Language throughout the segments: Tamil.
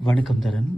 வணக்கம் தரன்.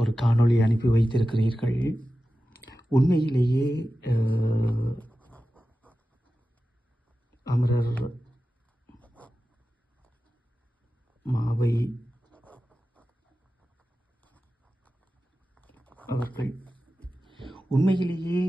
ஒரு காணொளி அனுப்பி வைத்திருக்கிறீர்கள். உண்மையிலேயே அமரர் மாவை அவர்கள் உண்மையிலேயே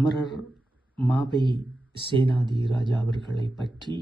அமரர் மாவை சேனாதி ராஜா அவர்களை பற்றி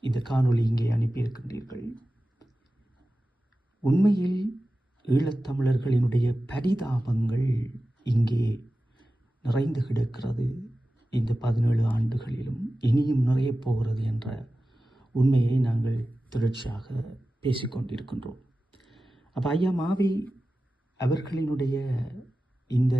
இந்த காணொளி இங்கே அனுப்பியிருக்கின்றீர்கள். உண்மையில் ஈழத்தமிழர்களினுடைய பரிதாபங்கள் இங்கே நிறைந்து கிடக்கிறது. இந்த பதினேழு ஆண்டுகளிலும் இனியும் நிறைய போகிறது என்ற உண்மையை நாங்கள் தொடர்ச்சியாக பேசிக்கொண்டிருக்கின்றோம் அப்போ ஐயா மாவி அவர்களினுடைய இந்த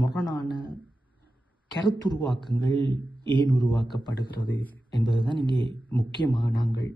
முரணான கருத்துருவாக்கங்கள் ஏன் உருவாக்கப்படுகிறது என்பதுதான் இங்கே முக்கியமாக நாங்கள்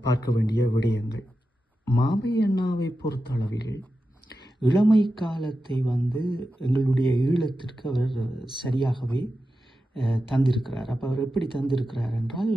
பார்க்க வேண்டிய விடயங்கள். மாபை அண்ணாவை பொறுத்தளவில் இளமை காலத்தை வந்து எங்களுடைய ஈழத்திற்கு அவர் சரியாகவே தந்திருக்கிறார். அப்போ அவர் எப்படி தந்திருக்கிறார் என்றால்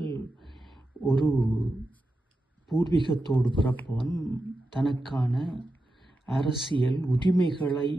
ஒரு பூர்வீகத்தோடு பிறப்பவன் தனக்கான அரசியல் உரிமைகளை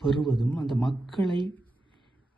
பெறுவதும் அந்த மக்களை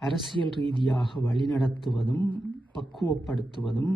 அரசியல் ரீதியாக வழிநடத்துவதும் பக்குவப்படுத்துவதும்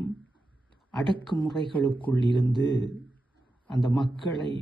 அடக்குமுறைகளுக்குள் இருந்து அந்த மக்களை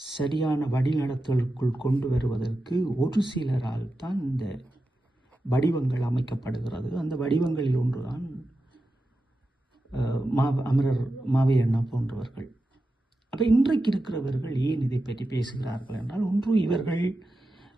சரியான வழிநடத்தலுக்குள் கொண்டு வருவதற்கு ஒரு சிலரால் தான் இந்த வடிவங்கள் அமைக்கப்படுகிறது. அந்த வடிவங்களில் ஒன்றுதான் அஹ், மா அமரர் மாவை அண்ணா போன்றவர்கள். அப்போ இன்றைக்கு இருக்கிறவர்கள் ஏன் இதை பற்றி பேசுகிறார்கள் என்றால் ஒன்று இவர்கள்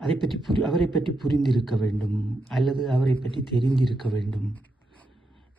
அதை பற்றி புரி அவரை பற்றி புரிந்திருக்க வேண்டும் அல்லது அவரை பற்றி தெரிந்திருக்க வேண்டும்.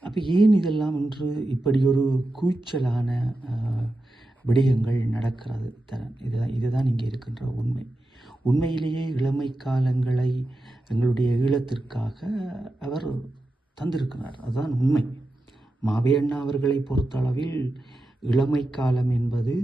அப்போ ஏன் இதெல்லாம் இன்று இப்படி ஒரு கூச்சலான விடயங்கள் நடக்கிறது தரன். இதுதான் இதுதான் இங்கே இருக்கின்ற உண்மை. உண்மையிலேயே இளமை காலங்களை எங்களுடைய ஈழத்திற்காக அவர் தந்திருக்கிறார். அதுதான் உண்மை. மாவையண்ணா அவர்களை பொறுத்தளவில் இளமை காலம் என்பது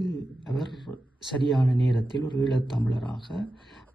அவர் சரியான நேரத்தில் ஒரு ஈழத்தமிழராக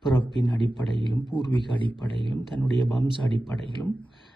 பிறப்பின் அடிப்படையிலும் பூர்வீக அடிப்படையிலும் தன்னுடைய வம்ச அடிப்படையிலும்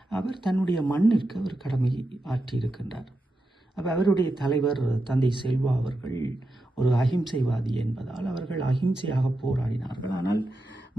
அவர் தன்னுடைய மண்ணிற்கு அவர் கடமை ஆற்றியிருக்கின்றார் அப்போ அவருடைய தலைவர் தந்தை செல்வா அவர்கள் ஒரு அகிம்சைவாதி என்பதால் அவர்கள் அகிம்சையாக போராடினார்கள். ஆனால்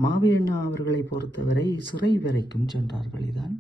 மாவேண்ணா அவர்களை பொறுத்தவரை சிறை வரைக்கும் சென்றார்கள். இதுதான்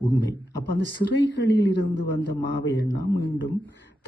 உண்மை. அப்போ அந்த சிறைகளில் இருந்து வந்த மாவையண்ணா மீண்டும்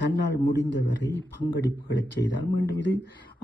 தன்னால் முடிந்தவரை பங்கெடுப்புகளை செய்தால் மீண்டும் இது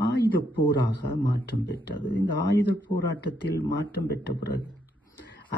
ஆயுத போராக மாற்றம் பெற்றது. இந்த ஆயுத போராட்டத்தில் மாற்றம் பெற்ற பிறகு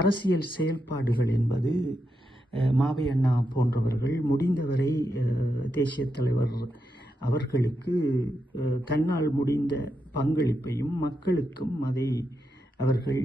அரசியல் செயல்பாடுகள் என்பது மாவை அண்ணா போன்றவர்கள் முடிந்தவரை தேசிய தலைவர் அவர்களுக்கு தன்னால் முடிந்த பங்களிப்பையும் மக்களுக்கும் அதை அவர்கள்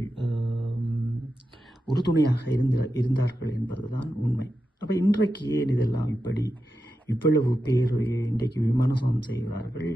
உறுதுணையாக இருந்த இருந்தார்கள் என்பதுதான் உண்மை. அப்போ இன்றைக்கு ஏன் இதெல்லாம் இப்படி இவ்வளவு பேர் இன்றைக்கு விமர்சனம் செய்கிறார்கள்?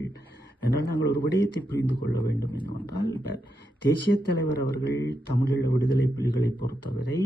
என்றால் நாங்கள் ஒரு விடயத்தை புரிந்து கொள்ள வேண்டும் என்னவென்றால் இப்போ தேசிய தலைவர் அவர்கள் தமிழீழ விடுதலை புலி பொறுத்தவரை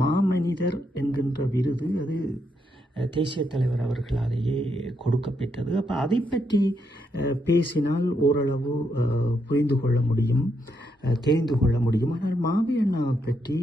மாமனிதர் என்கின்ற விருது அது தேசிய தலைவர் அவர்களாலேயே கொடுக்கப்பெற்றது. அப்போ அதை பற்றி பேசினால் ஓரளவு புரிந்து கொள்ள முடியும் தெரிந்து கொள்ள முடியும். ஆனால் மாவி அண்ணாவை பற்றி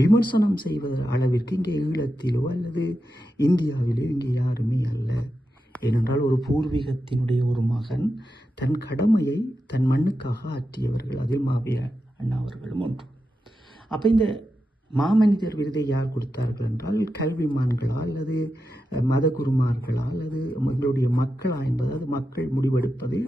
விமர்சனம் செய்வது அளவிற்கு இங்கே ஈழத்திலோ அல்லது இந்தியாவிலோ இங்கே யாருமே அல்ல. ஏனென்றால் ஒரு பூர்வீகத்தினுடைய ஒரு மகன் தன் கடமையை தன் மண்ணுக்காக ஆற்றியவர்கள் அதில் மாவிய அண்ணா அவர்களும் ஒன்று. அப்போ இந்த மாமனிதர் விருதை யார் கொடுத்தார்கள் என்றால் கல்விமான்களா அல்லது அஹ், மதகுருமார்களா அல்லது எங்களுடைய மக்களா என்பது அது மக்கள் முடிவெடுப்பது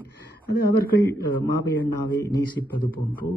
அது அவர்கள் அஹ், அண்ணாவை நேசிப்பது போன்றோ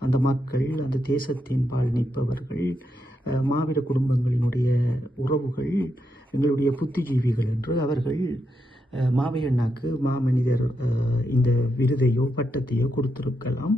அந்த மக்கள் அந்த தேசத்தின் பால் நிற்பவர்கள் மாவிட குடும்பங்களினுடைய உறவுகள் எங்களுடைய புத்திஜீவிகள் என்று அவர்கள் அஹ், மாவை அண்ணாக்கு மாமனிதர் இந்த விருதையோ பட்டத்தையோ கொடுத்திருக்கலாம்.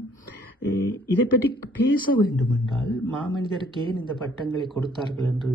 இதை பற்றி பேச வேண்டுமென்றால் மாமனிதருக்கேன் மாமனிதருக்கு ஏன் இந்த பட்டங்களை கொடுத்தார்கள் என்று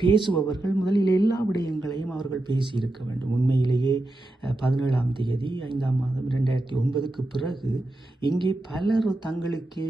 பேசுபவர்கள் முதலில் எல்லா விடயங்களையும் அவர்கள் பேசியிருக்க வேண்டும். உண்மையிலேயே பதினேழாம் தேதி ஐந்தாம் மாதம் ரெண்டாயிரத்தி ஒன்பதுக்கு பிறகு இங்கே பலர் தங்களுக்கு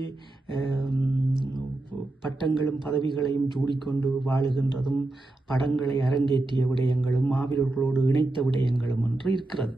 பட்டங்களும் பதவிகளையும் சூடிக்கொண்டு வாழுகின்றதும் படங்களை அரங்கேற்றிய விடயங்களும் மாவீரர்களோடு இணைத்த விடயங்களும் என்று இருக்கிறது.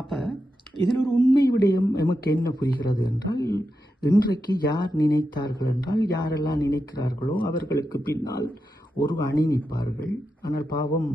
அப்போ இதில் ஒரு உண்மை விடயம் எமக்கு என்ன புரிகிறது என்றால் இன்றைக்கு யார் நினைத்தார்கள் என்றால் யாரெல்லாம் நினைக்கிறார்களோ அவர்களுக்கு பின்னால் ஒரு அணி நிற்பார்கள். ஆனால் பாவம்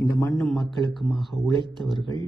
இந்த மண்ணும் மக்களுக்குமாக உழைத்தவர்கள்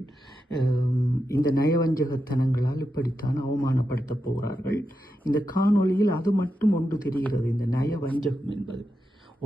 இந்த நயவஞ்சகத்தனங்களால் இப்படித்தான் அவமானப்படுத்தப் போகிறார்கள். இந்த காணொளியில் அது மட்டும் ஒன்று தெரிகிறது இந்த நயவஞ்சகம் என்பது.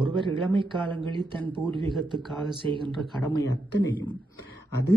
ஒருவர் இளமை காலங்களில் தன் பூர்வீகத்துக்காக செய்கின்ற கடமை அத்தனையும் அது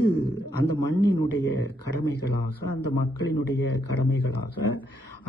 அந்த மண்ணினுடைய கடமைகளாக அந்த மக்களினுடைய கடமைகளாக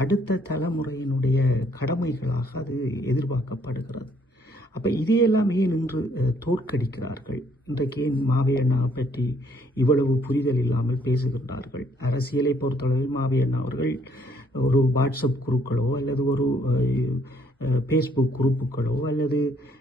அடுத்த தலைமுறையினுடைய கடமைகளாக அது எதிர்பார்க்கப்படுகிறது. அப்போ இதையெல்லாம் ஏன் இன்று தோற்கடிக்கிறார்கள்? இன்றைக்கு ஏன் மாவையண்ணா பற்றி இவ்வளவு புரிதல் இல்லாமல் பேசுகின்றார்கள்? அரசியலை பொறுத்தளவில் மாவையண்ணா அவர்கள் ஒரு வாட்ஸ்அப் குழுக்களோ அல்லது ஒரு ஃபேஸ்புக் குரூப்புகளோ அல்லது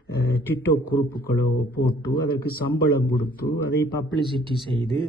அஹ், டிக்டாக் குரூப்புகளோ போட்டு அதற்கு சம்பளம் கொடுத்து அதை பப்ளிசிட்டி செய்து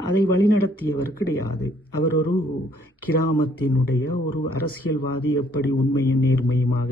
அதை வழிநடத்தியவர் கிடையாது. அவர் ஒரு கிராமத்தினுடைய ஒரு அரசியல்வாதி எப்படி உண்மையும் நேர்மையுமாக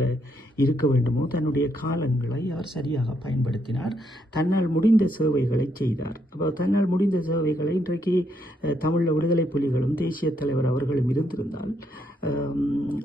இருக்க வேண்டுமோ தன்னுடைய காலங்களை அவர் சரியாக பயன்படுத்தினார். தன்னால் முடிந்த சேவைகளை செய்தார். அப்போ தன்னால் முடிந்த சேவைகளை இன்றைக்கு அஹ், தமிழ் விடுதலை புலிகளும் தேசிய தலைவர் அவர்களும் இருந்திருந்தால்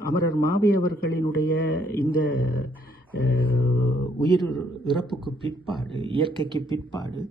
அமரர் மாவி அவர்களினுடைய இந்த உயிர் இறப்புக்கு பிற்பாடு இயற்கைக்கு பிற்பாடு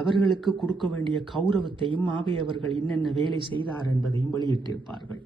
அவர்களுக்கு கொடுக்க வேண்டிய கௌரவத்தையும் மாவே அவர்கள் என்னென்ன வேலை செய்தார் என்பதையும் வெளியிட்டிருப்பார்கள்.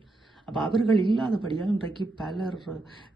அப்போ அவர்கள் இல்லாதபடியால் இன்றைக்கு பலர்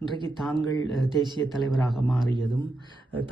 இன்றைக்கு தாங்கள் தேசிய தலைவராக மாறியதும்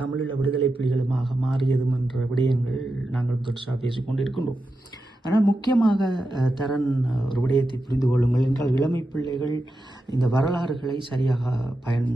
தமிழில் தமிழீழ விடுதலை புலிகளுமாக மாறியதும் என்ற விடயங்கள் நாங்கள் தொடர்ச்சியாக பேசிக்கொண்டு இருக்கின்றோம். ஆனால் முக்கியமாக தரன் ஒரு விடயத்தை புரிந்து கொள்ளுங்கள் என்றால் இளமை பிள்ளைகள் இந்த வரலாறுகளை சரியாக பயன்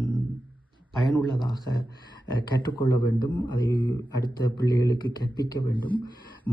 பயனுள்ளதாக கற்றுக்கொள்ள வேண்டும். அதை அடுத்த பிள்ளைகளுக்கு கற்பிக்க வேண்டும்.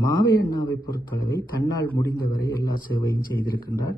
மாவை அண்ணாவை பொறுத்தளவை தன்னால் முடிந்தவரை எல்லா சேவையும் செய்திருக்கின்றார்.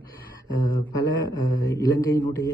பல இலங்கையினுடைய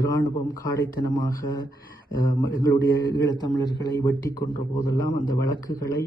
இராணுவம் காடைத்தனமாக எங்களுடைய ஈழத்தமிழர்களை வெட்டி கொன்ற போதெல்லாம் அந்த வழக்குகளை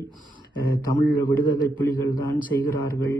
தமிழ் விடுதலை புலிகள் தான் செய்கிறார்கள்.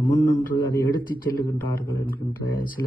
முன்னின்று அதை எடுத்துச் செல்லுகின்றார்கள் என்கின்ற சில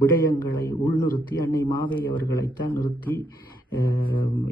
விடயங்களை உள்நிறுத்தி அன்னை மாவை அவர்களைத்தான் நிறுத்தி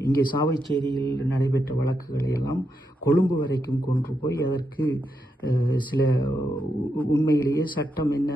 இங்கே சாவைச்சேரியில் நடைபெற்ற வழக்குகளை எல்லாம் கொழும்பு வரைக்கும் கொண்டு போய் அதற்கு சில உண்மையிலேயே சட்டம் என்ன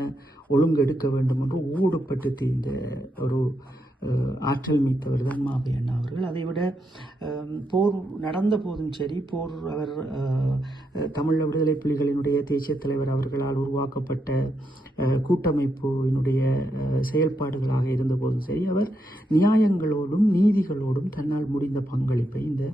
ஒழுங்கெடுக்க வேண்டும் என்று ஊடுபட்டு தீர்ந்த ஒரு ஆற்றல் மிக்கவர் தான் மாவை அண்ணா அவர்கள். அதை விட போர் நடந்த போதும் சரி போர் அவர் தமிழ் விடுதலை புலிகளினுடைய தேசிய தலைவர் அவர்களால் உருவாக்கப்பட்ட கூட்டமைப்பினுடைய செயல்பாடுகளாக இருந்த போதும் சரி அவர் நியாயங்களோடும் நீதிகளோடும் தன்னால் முடிந்த பங்களிப்பை இந்த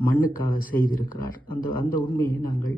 மண்ணுக்காக செய்திருக்கிறார். அந்த அந்த உண்மையை நாங்கள்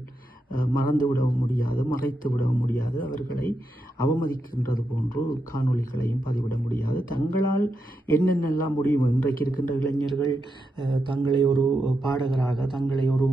மறந்து விடவும் முடியாது மறைத்து விடவும் முடியாது. அவர்களை அவமதிக்கின்றது போன்று காணொளிகளையும் பதிவிட முடியாது. தங்களால் என்னென்னலாம் முடியும்? இன்றைக்கு இருக்கின்ற இளைஞர்கள் தங்களை ஒரு பாடகராக தங்களை ஒரு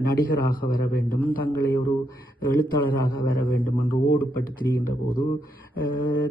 நடிகராக வர வேண்டும் தங்களை ஒரு எழுத்தாளராக வர வேண்டும் என்று ஓடுபட்டு திரிகின்ற போது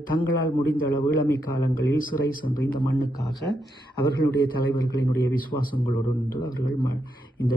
தங்களால் முடிந்த அளவு இளமை காலங்களில் சிறை சென்று இந்த மண்ணுக்காக அவர்களுடைய தலைவர்களினுடைய விசுவாசங்களோடு அவர்கள் ம இந்த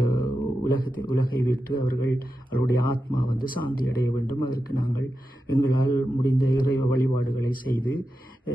உலகத்தை உலகை விட்டு அவர்கள் அவருடைய ஆத்மா வந்து சாந்தி அடைய வேண்டும். அதற்கு நாங்கள் எங்களால் முடிந்த இறைவ வழிபாடுகளை செய்து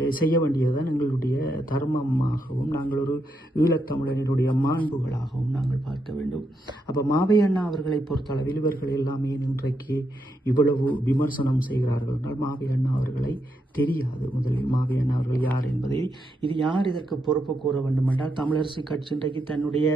செய்ய வேண்டியதுதான் எங்களுடைய தர்மமாகவும் நாங்கள் ஒரு ஈழத்தமிழரினுடைய மாண்புகளாகவும் நாங்கள் பார்க்க வேண்டும். அப்போ மாவை அண்ணா அவர்களை பொறுத்தளவில் இவர்கள் எல்லாமே இன்றைக்கு இவ்வளவு விமர்சனம் செய்கிறார்கள் என்றால் மாவை அண்ணா அவர்களை தெரியாது முதலில். மாவையன் அவர்கள் யார் என்பதை. இது யார் இதற்கு பொறுப்பு கூற வேண்டும் என்றால் தமிழரசு கட்சி இன்றைக்கு தன்னுடைய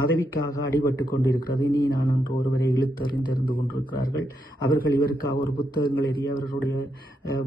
பதவிக்காக அடிபட்டு கொண்டிருக்கிறது. நீ நான் என்று ஒருவரை இழுத்தறிந்தறிந்து கொண்டிருக்கிறார்கள். அவர்கள் இவருக்காக ஒரு புத்தகங்கள் எறிய அவர்களுடைய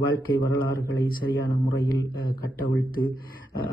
வாழ்க்கை வரலாறுகளை சரியான முறையில் கட்டவிழ்த்து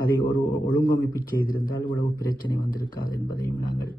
அதை ஒரு ஒழுங்கமைப்பு செய்திருந்தால் இவ்வளவு பிரச்சனை வந்திருக்காது என்பதையும் நாங்கள்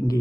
இங்கே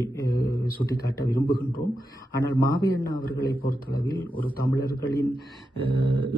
சுட்டிக்காட்ட விரும்புகின்றோம். ஆனால் மாவை அண்ணா அவர்களை பொறுத்தளவில் ஒரு தமிழர்களின்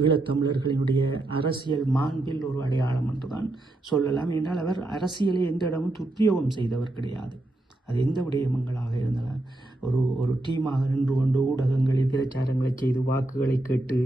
ஈழத்தமிழர்களினுடைய அரசியல் மாண்பில் ஒரு அடையாளம் என்றுதான் சொல்லலாம். என்றால் அவர் அரசியலை எந்த இடமும் துப்பியோகம் செய்தவர் கிடையாது. அது எந்த விடயமங்களாக இருந்தாலும் ஒரு ஒரு டீமாக நின்று கொண்டு ஊடகங்களில் பிரச்சாரங்களை செய்து வாக்குகளை கேட்டு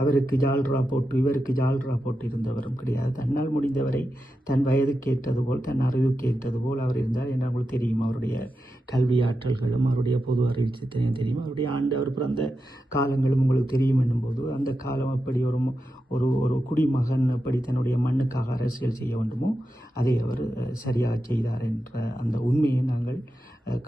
அவருக்கு ஜால்ரா போட்டு இவருக்கு ஜால்ரா போட்டு இருந்தவரும் கிடையாது. தன்னால் முடிந்தவரை தன் வயது கேட்டது போல் தன் அறிவு கேட்டது போல் அவர் இருந்தார் என்று உங்களுக்கு தெரியும். அவருடைய கல்வி ஆற்றல்களும் அவருடைய பொது அறிவு சித்தனையும் தெரியும். அவருடைய ஆண்டு அவர் பிறந்த காலங்களும் உங்களுக்கு தெரியும் என்னும்போது அந்த காலம் எப்படி ஒரு ஒரு ஒரு குடிமகன் எப்படி தன்னுடைய மண்ணுக்காக அரசியல் செய்ய வேண்டுமோ அதை அவர் சரியாக செய்தார் என்ற அந்த உண்மையை நாங்கள்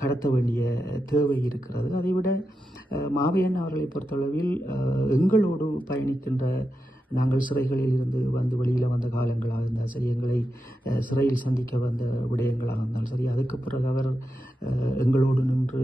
கடத்த வேண்டிய தேவை இருக்கிறது. அதைவிட மாவையன் அவர்களை பொறுத்தளவில் எங்களோடு பயணிக்கின்ற நாங்கள் சிறைகளில் இருந்து வந்து வெளியில் வந்த காலங்களாக இருந்தால் சரி எங்களை சிறையில் சந்திக்க வந்த விடயங்களாக இருந்தாலும் சரி அதுக்கு பிறகு அவர் எங்களோடு நின்று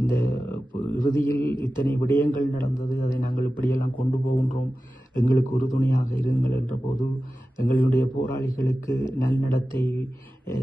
இந்த இறுதியில் இத்தனை விடயங்கள் நடந்தது அதை நாங்கள் இப்படியெல்லாம் கொண்டு போகின்றோம் எங்களுக்கு உறுதுணையாக இருங்கள் என்ற போது எங்களுடைய போராளிகளுக்கு நல்நடத்தை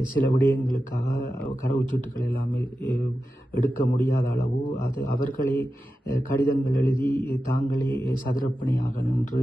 சில விடயங்களுக்காக கடவுச்சீட்டுகள் எல்லாமே எடுக்க முடியாத அளவு அது அவர்களே கடிதங்கள் எழுதி தாங்களே சதுரப்பணியாக நின்று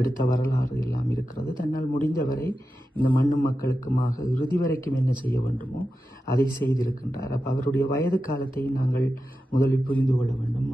எடுத்த வரலாறு எல்லாம் இருக்கிறது. தன்னால் முடிந்தவரை இந்த மண்ணும் மக்களுக்குமாக இறுதி வரைக்கும் என்ன செய்ய வேண்டுமோ அதை செய்திருக்கின்றார். அப்போ அவருடைய வயது காலத்தை நாங்கள் முதலில் புரிந்து கொள்ள வேண்டும்.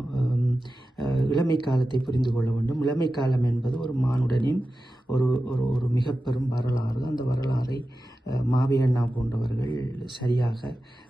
இளமை காலத்தை புரிந்து கொள்ள வேண்டும். இளமை காலம் என்பது ஒரு மானுடனின் ஒரு ஒரு ஒரு மிக பெரும் வரலாறு. அந்த வரலாறை அஹ், மாவி அண்ணா போன்றவர்கள் சரியாக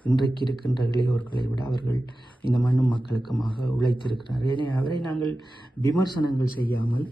இன்றைக்கு இருக்கின்ற இளையோர்களை விட அவர்கள் இந்த மண்ணும் மக்களுக்குமாக உழைத்திருக்கிறார் ஏனே அவரை நாங்கள் விமர்சனங்கள் செய்யாமல்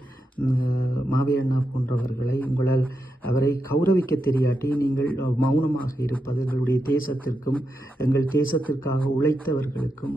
மாவியண்ணா அண்ணா போன்றவர்களை உங்களால் அவரை கௌரவிக்க தெரியாட்டி நீங்கள் மௌனமாக இருப்பது எங்களுடைய தேசத்திற்கும் எங்கள் தேசத்திற்காக உழைத்தவர்களுக்கும்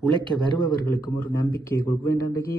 உழைக்க வருபவர்களுக்கும் ஒரு நம்பிக்கையை கொடுக்கும். என்றைக்கு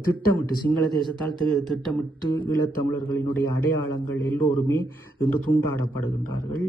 திட்டமிட்டு சிங்கள தேசத்தால் திட்டமிட்டு ஈழத்தமிழர்களினுடைய அடையாளங்கள் எல்லோருமே இன்று துண்டாடப்படுகின்றார்கள்.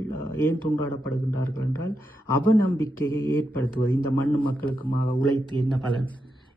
ஏன் துண்டாடப்படுகின்றார்கள் என்றால் அவநம்பிக்கையை ஏற்படுத்துவது இந்த மண்ணு மக்களுக்குமாக உழைத்து என்ன பலன்?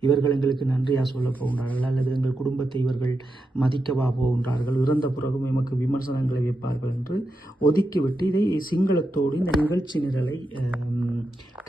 இவர்கள் எங்களுக்கு நன்றியா சொல்ல போகின்றார்கள் அல்லது எங்கள் குடும்பத்தை இவர்கள் மதிக்கவா போகின்றார்கள்? இறந்த பிறகும் எமக்கு விமர்சனங்களை வைப்பார்கள் என்று ஒதுக்கிவிட்டு இதை சிங்களத்தோடு இந்த நிகழ்ச்சி நிரலை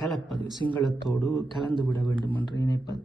கலப்பது சிங்களத்தோடு கலந்து விட வேண்டும் என்று நினைப்பது.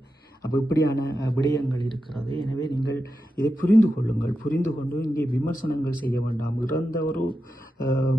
அப்போ இப்படியான விடயங்கள் இருக்கிறது. எனவே நீங்கள் இதை புரிந்து கொள்ளுங்கள். புரிந்து கொண்டு இங்கே விமர்சனங்கள் செய்ய வேண்டாம். இறந்த ஒரு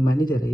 மனிதரை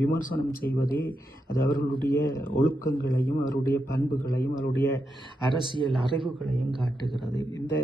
விமர்சனம் செய்வதே அது அவர்களுடைய ஒழுக்கங்களையும் அவருடைய பண்புகளையும் அவருடைய அரசியல் அறிவுகளையும் காட்டுகிறது. இந்த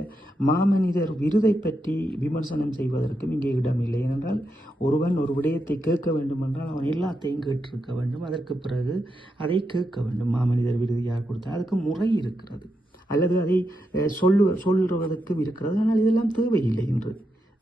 மாமனிதர் விருதை பற்றி விமர்சனம் செய்வதற்கும் இங்கே இடமில்லை. ஏனென்றால் ஒருவன் ஒரு விடயத்தை கேட்க வேண்டும் என்றால் அவன் எல்லாத்தையும் கேட்டிருக்க வேண்டும். அதற்கு பிறகு அதை கேட்க வேண்டும். மாமனிதர் விருது யார் கொடுத்தா அதுக்கு முறை இருக்கிறது. அல்லது அதை சொல்லு சொல்லுவதற்கும் இருக்கிறது. ஆனால் இதெல்லாம் தேவையில்லை இன்று.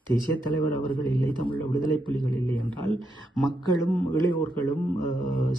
தேசிய தலைவர் அவர்கள் இல்லை தமிழ் விடுதலை புலிகள் இல்லை என்றால் மக்களும் இளையோர்களும்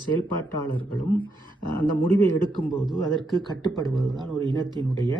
செயல்பாட்டாளர்களும் அந்த முடிவை எடுக்கும்போது அதற்கு கட்டுப்படுவதுதான் ஒரு இனத்தினுடைய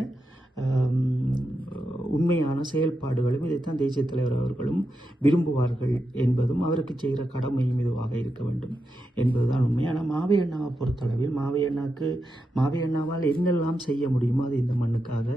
உண்மையான செயல்பாடுகளும் இதைத்தான் தேசிய தலைவர் அவர்களும் விரும்புவார்கள் என்பதும் அவருக்கு செய்கிற கடமையும் இதுவாக இருக்க வேண்டும் என்பதுதான் உண்மை. ஆனால் மாவை அண்ணாவை பொறுத்தளவில் மாவை அண்ணாக்கு மாவை அண்ணாவால் என்னெல்லாம் செய்ய முடியுமோ அது இந்த மண்ணுக்காக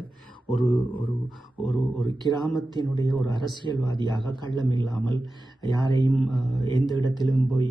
ஒரு ஒரு ஒரு ஒரு கிராமத்தினுடைய ஒரு அரசியல்வாதியாக கள்ளம் இல்லாமல் யாரையும் எந்த இடத்திலும் போய்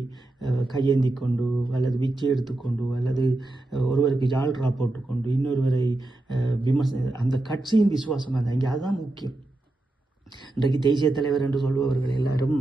கையேந்தி கொண்டு அல்லது விச்சை எடுத்துக்கொண்டு அல்லது ஒருவருக்கு ஜால்ரா போட்டுக்கொண்டு இன்னொருவரை விமர்சன அந்த கட்சியின் விசுவாசமாக இருந்தாங்க இங்கே அதுதான் முக்கியம். இன்றைக்கு தேசிய தலைவர் என்று சொல்பவர்கள் எல்லாரும்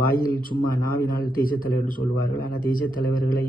வாயில் சும்மா நாவினால் தேசிய தலைவர் என்று சொல்வார்கள். ஆனால் தேசிய தலைவர்களை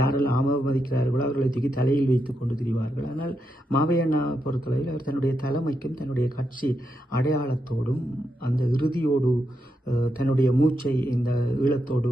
யாரெல்லாம் அவமதிக்கிறார்களோ அவர்களை தூக்கி தலையில் வைத்து கொண்டு திரிவார்கள். ஆனால் மாவையண்ணா பொறுத்தளவில் அவர் தன்னுடைய தலைமைக்கும் தன்னுடைய கட்சி அடையாளத்தோடும் அந்த இறுதியோடு தன்னுடைய மூச்சை இந்த ஈழத்தோடு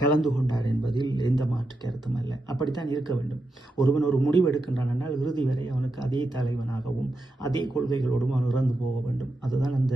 கலந்து கொண்டார் என்பதில் எந்த மாற்று கருத்தும் அல்ல. அப்படித்தான் இருக்க வேண்டும். ஒருவன் ஒரு முடிவு எடுக்கின்றான் என்றால் இறுதி வரை அவனுக்கு அதே தலைவனாகவும் அதே கொள்கைகளோடும் அவன் இறந்து போக வேண்டும். அதுதான் அந்த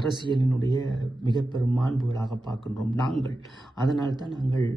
அரசியலினுடைய மிக பெரும் மாண்புகளாக பார்க்கின்றோம் நாங்கள். அதனால் தான் நாங்கள்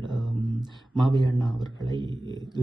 மாவை அண்ணா அவர்களை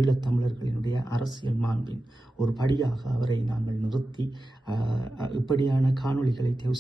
ஈழத்தமிழர்களினுடைய அரசியல் மாண்பின் ஒரு படியாக அவரை நாங்கள் நிறுத்தி இப்படியான காணொளிகளை தேர்வு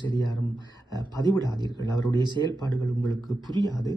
பதிவிடாதீர்கள். அவருடைய செயல்பாடுகள் உங்களுக்கு புரியாது.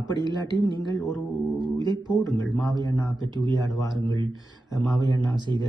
அப்படி இல்லாட்டியும் நீங்கள் ஒரு இதை போடுங்கள். மாவை அண்ணா பற்றி உரையாட வாருங்கள். மாவை அண்ணா செய்த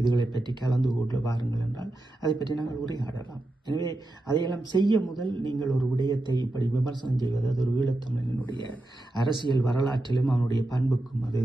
இதுகளை பற்றி கலந்து கொள்ள வாருங்கள் என்றால் அதை பற்றி நாங்கள் உரையாடலாம். எனவே அதையெல்லாம் செய்ய முதல் நீங்கள் ஒரு விடயத்தை இப்படி விமர்சனம் செய்வது அது ஒரு ஈழத்தமிழனுடைய அரசியல் வரலாற்றிலும் அவனுடைய பண்புக்கும் அது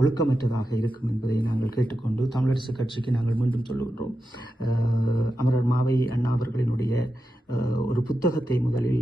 ஒழுக்கமற்றதாக இருக்கும் என்பதை நாங்கள் கேட்டுக்கொண்டு தமிழரசு கட்சிக்கு நாங்கள் மீண்டும் சொல்லுகின்றோம். அமரர் மாவை அண்ணா அவர்களினுடைய ஒரு புத்தகத்தை முதலில்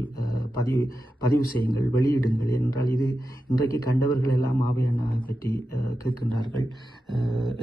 பதிவு பதிவு செய்யுங்கள் வெளியிடுங்கள் என்றால் இது இன்றைக்கு கண்டவர்கள் எல்லாம் மாவை அண்ணாவை பற்றி கேட்கின்றார்கள்.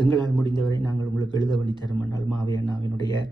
எங்களால் முடிந்தவரை நாங்கள் உங்களுக்கு எழுத வழி தரும் என்றால் மாவை அண்ணாவினுடைய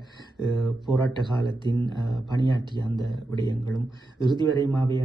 போராட்ட காலத்தில் அஹ், பணியாற்றிய அந்த விடயங்களும் இறுதி வரை மாவை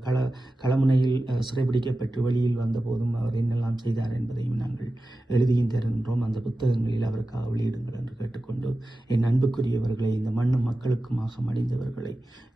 கள களமுனையில் சிறைபிடிக்கப்பட்டு வெளியில் வந்தபோதும் அவர் என்னெல்லாம் செய்தார் என்பதையும் நாங்கள் எழுதியும் தருகின்றோம். அந்த புத்தகங்களில் அவருக்காக வெளியிடுங்கள் என்று கேட்டுக்கொண்டு என் அன்புக்குரியவர்களை இந்த மண்ணும் மக்களுக்குமாக மடிந்தவர்களை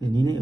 நினை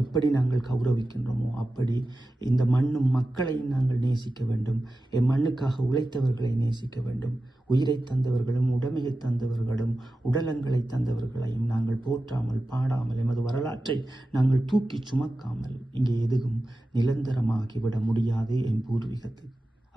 எப்படி நாங்கள் கௌரவிக்கின்றோமோ அப்படி இந்த மண்ணும் மக்களையும் நாங்கள் நேசிக்க வேண்டும். என் மண்ணுக்காக உழைத்தவர்களை நேசிக்க வேண்டும். உயிரை தந்தவர்களும் உடமையை தந்தவர்களும் உடலங்களை தந்தவர்களையும் நாங்கள் போற்றாமல் பாடாமல் எமது வரலாற்றை நாங்கள் தூக்கி சுமக்காமல் இங்கே எதுவும் நிரந்தரமாகிவிட முடியாது என் பூர்வீகத்தை.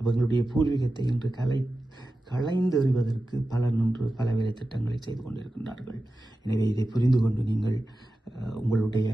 அவர்களுடைய பூர்வீகத்தை இன்று கலை களைந்தெறிவதற்கு பலர் நின்று பல வேலை திட்டங்களை செய்து கொண்டிருக்கின்றார்கள். எனவே இதை புரிந்து கொண்டு நீங்கள் உங்களுடைய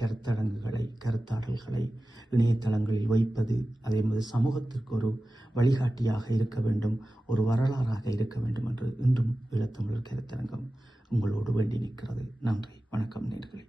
கருத்தடங்குகளை கருத்தாடல்களை இணையதளங்களில் வைப்பது அதே மாதிரி சமூகத்திற்கு ஒரு வழிகாட்டியாக இருக்க வேண்டும் ஒரு வரலாறாக இருக்க வேண்டும் என்று இன்றும் ஈழத்தமிழர் கருத்தரங்கம் உங்களோடு வேண்டி நிற்கிறது. நன்றி வணக்கம் நேர்களே.